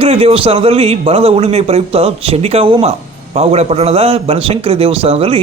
ದೇವಸ್ಥಾನದಲ್ಲಿ ಬನದ ಹುಣ್ಣಿಮೆ ಪ್ರಯುಕ್ತ ಚಂಡಿಕಾ ಹೋಮ. ಪಾವಗಡ ಪಟ್ಟಣದ ಬನಶಂಕರಿ ದೇವಸ್ಥಾನದಲ್ಲಿ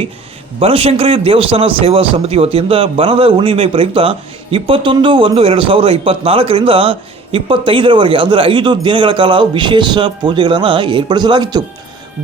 ಬನಶಂಕರಿ ದೇವಸ್ಥಾನ ಸೇವಾ ಸಮಿತಿ ವತಿಯಿಂದ ಬನದ ಹುಣ್ಣಿಮೆ ಪ್ರಯುಕ್ತ ಇಪ್ಪತ್ತೊಂದು ಒಂದು ಎರಡು ಸಾವಿರದ ಇಪ್ಪತ್ತ್ನಾಲ್ಕರಿಂದ ಇಪ್ಪತ್ತೈದರವರೆಗೆ, ಅಂದರೆ ಐದು ದಿನಗಳ ಕಾಲ ವಿಶೇಷ ಪೂಜೆಗಳನ್ನು ಏರ್ಪಡಿಸಲಾಗಿತ್ತು.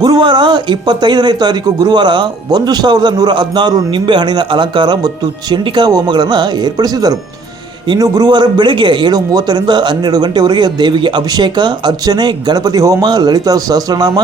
ಗುರುವಾರ ಇಪ್ಪತ್ತೈದನೇ ತಾರೀಕು ಗುರುವಾರ ಒಂದು ಸಾವಿರದ ನೂರ ಹದಿನಾರು ನಿಂಬೆಹಣ್ಣಿನ ಅಲಂಕಾರ ಮತ್ತು ಚಂಡಿಕಾ ಹೋಮಗಳನ್ನು ಏರ್ಪಡಿಸಿದರು ಇನ್ನು ಗುರುವಾರ ಬೆಳಗ್ಗೆ ಏಳು ಮೂವತ್ತರಿಂದ ಹನ್ನೆರಡು ಗಂಟೆವರೆಗೆ ದೇವಿಗೆ ಅಭಿಷೇಕ, ಅರ್ಚನೆ, ಗಣಪತಿ ಹೋಮ, ಲಲಿತಾ ಸಹಸ್ರನಾಮ,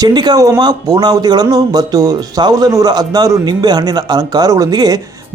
ಚಂಡಿಕಾ ಹೋಮ, ಪೂರ್ಣಾಹುತಿಗಳನ್ನು ಮತ್ತು ಸಾವಿರದ ನೂರ ಹದಿನಾರು ನಿಂಬೆ ಹಣ್ಣಿನ ಅಲಂಕಾರಗಳೊಂದಿಗೆ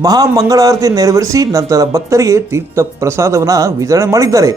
ಮಹಾಮಂಗಳಾರತಿ ನೆರವೇರಿಸಿ ನಂತರ ಭಕ್ತರಿಗೆ ತೀರ್ಥ ಪ್ರಸಾದವನ್ನು ವಿತರಣೆ ಮಾಡಿದ್ದಾರೆ.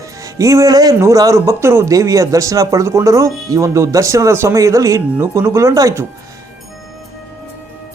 ಈ ವೇಳೆ ನೂರಾರು ಭಕ್ತರು ದೇವಿಯ ದರ್ಶನ ಪಡೆದುಕೊಂಡರು. ಈ ಒಂದು ದರ್ಶನದ ಸಮಯದಲ್ಲಿ ನೂಕುನುಗ್ಗಲುಂಟಾಯಿತು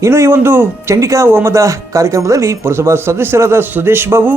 ಇನ್ನು ಈ ಒಂದು ಚಂಡಿಕಾ ಹೋಮದ ಕಾರ್ಯಕ್ರಮದಲ್ಲಿ ಪುರಸಭಾ ಸದಸ್ಯರಾದ Sudesh Babu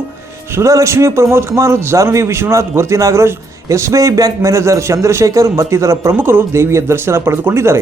Sudhalakshmi, Pramod Kumar Janvi Vishwanath, Gurthi Nagaraj S B I bank manager Chandrashekar ಮತ್ತಿತರ ಪ್ರಮುಖರು ದೇವಿಯ ದರ್ಶನ ಪಡೆದುಕೊಂಡಿದ್ದಾರೆ.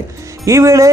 ಈ ವೇಳೆ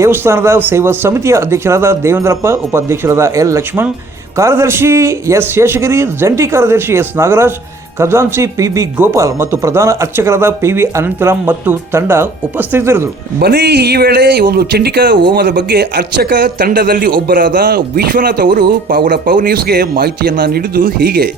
ದೇವಸ್ಥಾನದ ಸೇವಾ ಸಮಿತಿಯ ಅಧ್ಯಕ್ಷರಾದ ದೇವೇಂದ್ರಪ್ಪ, ಉಪಾಧ್ಯಕ್ಷರಾದ ಎಲ್ ಲಕ್ಷ್ಮಣ್, ಕಾರ್ಯದರ್ಶಿ ಎಸ್ ಶೇಷಗಿರಿ, ಜಂಟಿ ಕಾರ್ಯದರ್ಶಿ ಎಸ್ ನಾಗರಾಜ್ ಖಜಾನ್ಸಿ ಪಿ ಬಿ ಗೋಪಾಲ್ ಮತ್ತು ಪ್ರಧಾನ ಅರ್ಚಕರಾದ ಪಿ ವಿ ಅನಂತರಾಮ್ ಮತ್ತು ತಂಡ ಉಪಸ್ಥಿತರಿದ್ದರು. ಬನ್ನಿ, ಈ ವೇಳೆ ಒಂದು ಚಂಡಿಕಾ ಹೋಮದ ಬಗ್ಗೆ ಅರ್ಚಕ ತಂಡದಲ್ಲಿ ಒಬ್ಬರಾದ ವಿಶ್ವನಾಥ್ ಅವರು ಪಾವಡ ಪವ್ ನ್ಯೂಸ್ಗೆ ಮಾಹಿತಿಯನ್ನು ನೀಡಿದ್ದು ಹೀಗೆ.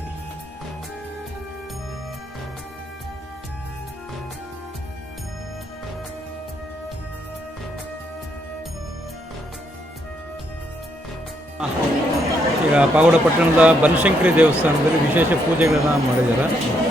ಈಗ ಪಾವಡ ಪಟ್ಟಣದ ಬನಶಂಕರಿ ದೇವಸ್ಥಾನದಲ್ಲಿ ವಿಶೇಷ ಪೂಜೆಗಳನ್ನು ಮಾಡಿದ್ದಾರೆ.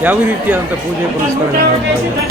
ಯಾವ ರೀತಿಯಾದಂಥ ಪೂಜೆ ಪುರಸ್ಕಾರಗಳನ್ನು ಮಾಡಿದ್ದಾರೆ?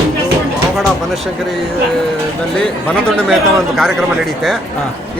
ಪಾವಗಡ ಬನಶಂಕರಿನಲ್ಲಿ ಬನದುಣ್ಣಿಮೆ ಅಂತ ಒಂದು ಕಾರ್ಯಕ್ರಮ ನಡೆಯುತ್ತೆ.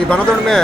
ಈ ಬನದುಣ್ಣಿಮೆ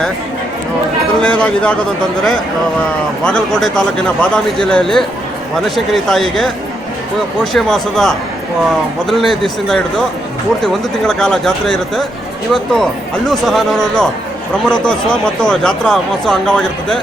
ಮೊದಲನೇದಾಗಿ ಇದಾಗೋದು ಅಂತಂದರೆ ಬಾಗಲಕೋಟೆ ತಾಲೂಕಿನ ಬಾದಾಮಿ ಜಿಲ್ಲೆಯಲ್ಲಿ ಬನಶಂಕರಿ ತಾಯಿಗೆ ಪೋಷ್ಯ ಮಾಸದ ಮೊದಲನೇ ದಿವಸದಿಂದ ಹಿಡಿದು ಪೂರ್ತಿ ಒಂದು ತಿಂಗಳ ಕಾಲ ಜಾತ್ರೆ ಇರುತ್ತೆ. ಇವತ್ತು ಅಲ್ಲೂ ಸಹ ನೋಡಲು ಬ್ರಹ್ಮರಥೋತ್ಸವ ಮತ್ತು ಜಾತ್ರಾ ಮಹೋತ್ಸವ ಅಂಗವಾಗಿರ್ತದೆ.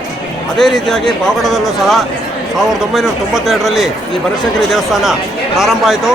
ಅದೇ ರೀತಿಯಾಗಿ ಪಾವಗಡದಲ್ಲೂ ಸಹ ಸಾವಿರದ ಒಂಬೈನೂರ ತೊಂಬತ್ತೆರಡರಲ್ಲಿ ಈ ಬನಶಂಕರಿ ದೇವಸ್ಥಾನ ಪ್ರಾರಂಭ ಆಯಿತು.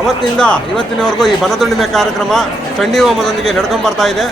ಅವತ್ತಿನಿಂದ ಇವತ್ತಿನವರೆಗೂ ಈ ಬನದುಣ್ಣಿಮೆ ಕಾರ್ಯಕ್ರಮ ಚಂಡಿ ಹೋಮದೊಂದಿಗೆ ನಡ್ಕೊಂಡು ಬರ್ತಾ ಇದೆ.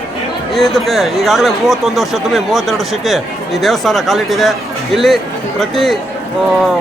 ಇದಕ್ಕೆ ಈಗಾಗಲೇ ಮೂವತ್ತೊಂದು ವರ್ಷ ತುಂಬಿ ಮೂವತ್ತೆರಡು ವರ್ಷಕ್ಕೆ ಈ ದೇವಸ್ಥಾನ ಕಾಲಿಟ್ಟಿದೆ. ಇಲ್ಲಿ ಪ್ರತಿ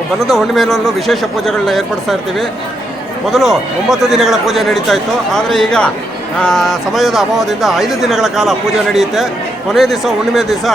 ಬನದ ಹುಣ್ಣಿಮೆಯಲ್ಲೂ ವಿಶೇಷ ಪೂಜೆಗಳನ್ನ ಏರ್ಪಡಿಸ್ತಾ ಇರ್ತೀವಿ. ಮೊದಲು ಒಂಬತ್ತು ದಿನಗಳ ಪೂಜೆ ನಡೀತಾ ಇತ್ತು. ಆದರೆ ಈಗ ಸಮಯದ ಅಭಾವದಿಂದ ಐದು ದಿನಗಳ ಕಾಲ ಪೂಜೆ ನಡೆಯುತ್ತೆ. ಕೊನೆಯ ದಿವಸ ಹುಣ್ಣಿಮೆ ದಿವಸ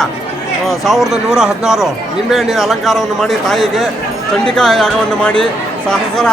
ಸಾವಿರದ ನೂರ ಹದಿನಾರು ನಿಂಬೆಹಣ್ಣಿನ ಅಲಂಕಾರವನ್ನು ಮಾಡಿ ತಾಯಿಗೆ ಚಂಡಿಕಾ ಯಾಗವನ್ನು ಮಾಡಿ ಸಹಸ್ರ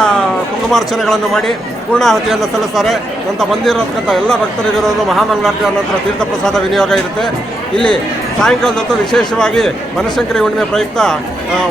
ಕುಂಕುಮಾರ್ಚನೆಗಳನ್ನು ಮಾಡಿ ಪೂರ್ಣಾಹುತಿಯನ್ನು ಸಲ್ಲಿಸ್ತಾರೆ. ನಂತರ ಬಂದಿರತಕ್ಕಂಥ ಎಲ್ಲ ಭಕ್ತರಿಗಿರೋದು ಮಹಾಮಂಗಳಾರತಿ ನಂತರ ತೀರ್ಥ ಪ್ರಸಾದ ವಿನಿಯೋಗ ಇರುತ್ತೆ. ಇಲ್ಲಿ ಸಾಯಂಕಾಲದತ್ತು ವಿಶೇಷವಾಗಿ ಬನಶಂಕರಿ ಹುಣ್ಣಿಮೆ ಪ್ರಯುಕ್ತ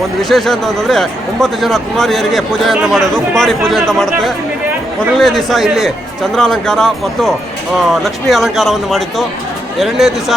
ಒಂದು ವಿಶೇಷ ಅಂತಂದರೆ ಒಂಬತ್ತು ಜನ ಕುಮಾರಿಯರಿಗೆ ಪೂಜೆಯನ್ನು ಮಾಡೋದು ಕುಮಾರಿ ಪೂಜೆ ಅಂತ ಮಾಡುತ್ತೆ. ಮೊದಲನೇ ದಿವಸ ಇಲ್ಲಿ ಚಂದ್ರಾಲಂಕಾರ ಮತ್ತು ಆ, ಲಕ್ಷ್ಮೀ ಅಲಂಕಾರವನ್ನು ಮಾಡಿತ್ತು. ಎರಡನೇ ದಿವಸ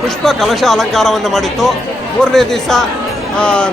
ಪುಷ್ಪ ಕಲಶ ಅಲಂಕಾರವನ್ನು ಮಾಡಿತ್ತು. ಮೂರನೇ ದಿವಸ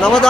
ನವದ,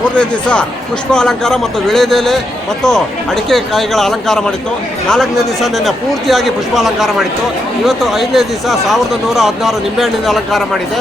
ಮೂರನೇ ದಿವಸ ಪುಷ್ಪ ಅಲಂಕಾರ ಮತ್ತು ವಿಳೆದೆಲೆ ಮತ್ತು ಅಡಿಕೆ ಕಾಯಿಗಳ ಅಲಂಕಾರ ಮಾಡಿತ್ತು. ನಾಲ್ಕನೇ ದಿವಸ ನಿನ್ನೆ ಪೂರ್ತಿಯಾಗಿ ಪುಷ್ಪ ಅಲಂಕಾರ ಮಾಡಿತ್ತು. ಇವತ್ತು ಐದನೇ ದಿವಸ ಸಾವಿರದ ನೂರ ಹದಿನಾರು ನಿಂಬೆಹಣ್ಣಿನ ಅಲಂಕಾರ ಮಾಡಿದೆ.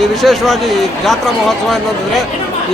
ಈ ವಿಶೇಷವಾಗಿ ಈ ಜಾತ್ರಾ ಮಹೋತ್ಸವ ಅನ್ನೋದಂದರೆ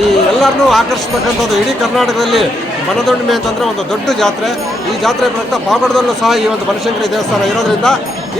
ಈ ಎಲ್ಲರನ್ನೂ ಆಕರ್ಷಿಸ್ತಕ್ಕಂಥದ್ದು ಇಡೀ ಕರ್ನಾಟಕದಲ್ಲಿ ಮನದೊಣ್ಣಿಮೆ ಅಂತಂದರೆ ಒಂದು ದೊಡ್ಡ ಜಾತ್ರೆ. ಈ ಜಾತ್ರೆ ಪ್ರಯುಕ್ತ ಪಾವಗಡದಲ್ಲೂ ಸಹ ಈ ಒಂದು ಬನಶಂಕರಿ ದೇವಸ್ಥಾನ ಇರೋದ್ರಿಂದ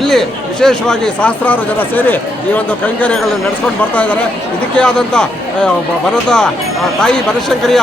ಇಲ್ಲಿ ವಿಶೇಷವಾಗಿ ಸಹಸ್ರಾರು ಜನ ಸೇರಿ ಈ ಒಂದು ಕೈಂಕರ್ಯಗಳನ್ನು ನಡೆಸ್ಕೊಂಡು ಬರ್ತಾ ಇದ್ದಾರೆ. ಇದಕ್ಕೆ ಆದಂಥ ಬರದ ತಾಯಿ ಬನಶಂಕರಿಯ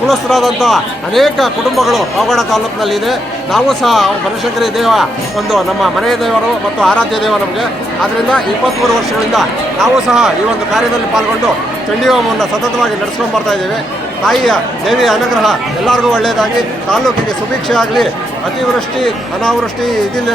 ಕುಲಸ್ಥರಾದಂಥ ಅನೇಕ ಕುಟುಂಬಗಳು ಪಾವಗಡ ತಾಲೂಕಿನಲ್ಲಿದೆ ನಾವು ಸಹ ಬನಶಂಕರಿ ದೇವ ಒಂದು ನಮ್ಮ ಮನೆಯ ದೇವರು ಮತ್ತು ಆರಾಧ್ಯ ದೇವ ನಮಗೆ. ಆದ್ದರಿಂದ ಇಪ್ಪತ್ತ್ಮೂರು ವರ್ಷಗಳಿಂದ ನಾವು ಸಹ ಈ ಒಂದು ಕಾರ್ಯದಲ್ಲಿ ಪಾಲ್ಗೊಂಡು ಚಂಡಿ ಹೋಮವನ್ನು ಸತತವಾಗಿ ನಡೆಸ್ಕೊಂಡು ಬರ್ತಾ ಇದ್ದೇವೆ. ತಾಯಿಯ ದೇವಿಯ ಅನುಗ್ರಹ ಎಲ್ಲರಿಗೂ ಒಳ್ಳೆಯದಾಗಿ ತಾಲೂಕಿಗೆ ಸುಭಿಕ್ಷೆ ಆಗಲಿ ಅತಿವೃಷ್ಟಿ ಅನಾವೃಷ್ಟಿ ಇದಿಲ್ಲ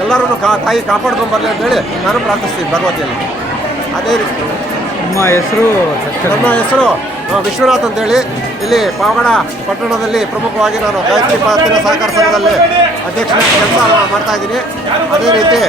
ಎಲ್ಲರನ್ನು ಕಾ ತಾಯಿ ಕಾಪಾಡ್ಕೊಂಡು ಬರಲಿ ಅಂತೇಳಿ ನಾನು ಪ್ರಾರ್ಥಿಸ್ತೀನಿ ಭಗವತಿಯಲ್ಲಿ ಅದೇ ರೀತಿ ನಮ್ಮ ಹೆಸರು ನನ್ನ ಹೆಸರು ವಿಶ್ವನಾಥ್ ಅಂತೇಳಿ. ಇಲ್ಲಿ ಪಾವಗಡ ಪಟ್ಟಣದಲ್ಲಿ ಪ್ರಮುಖವಾಗಿ ನಾನು ಗಾಯತ್ರಿ ಪಾತ್ರ ಸಹಕಾರ ಸಂಘದಲ್ಲಿ ಅಧ್ಯಕ್ಷನ ಕೆಲಸ ಮಾಡ್ತಾ ಇದ್ದೀನಿ. ಅದೇ ರೀತಿ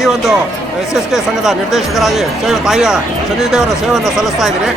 ಈ ಒಂದು ಎಸ್ ಎಸ್ ಕೆ ಸಂಘದ ನಿರ್ದೇಶಕರಾಗಿ ಸೇವೆ ತಾಯಿಯ ಶನಿದೇವರ ಸೇವೆಯನ್ನು ಸಲ್ಲಿಸ್ತಾ ಇದ್ದೀನಿ.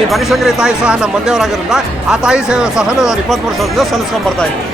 ಈ ಬನಶಂಕರಿ ತಾಯಿ ಸಹ ನಮ್ಮ ಮಂದೆಯವರಾಗಿರೋದ್ರಿಂದ ಆ ತಾಯಿ ಸೇವೆ ಸಹ ನಾನು ಇಪ್ಪತ್ತು ವರ್ಷದಿಂದ ಸಲ್ಲಿಸ್ಕೊಂಡು ಬರ್ತಾ ಇದ್ದೀನಿ.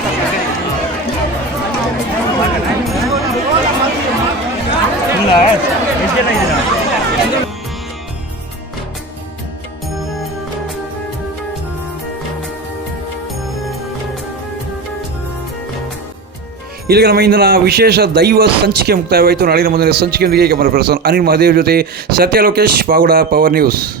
ಇಲ್ಲಿಗೆ ನಮ್ಮ ಇಂದಿನ ವಿಶೇಷ ದೈವ ಸಂಚಿಕೆ ಮುಕ್ತಾಯವಾಯಿತು. ನಾಳಿನ ಮುಂದಿನ ಸಂಚಿಕೆಯೊಂದಿಗೆ ಕ್ಯಾಮರಾ ಪರ್ಸನ್ ಅನಿಲ್ ಮಹದೇವ್ ಜೊತೆ ಸತ್ಯ ಲೋಕೇಶ್ ಪಾಗುಡ ಪವರ್ ನ್ಯೂಸ್.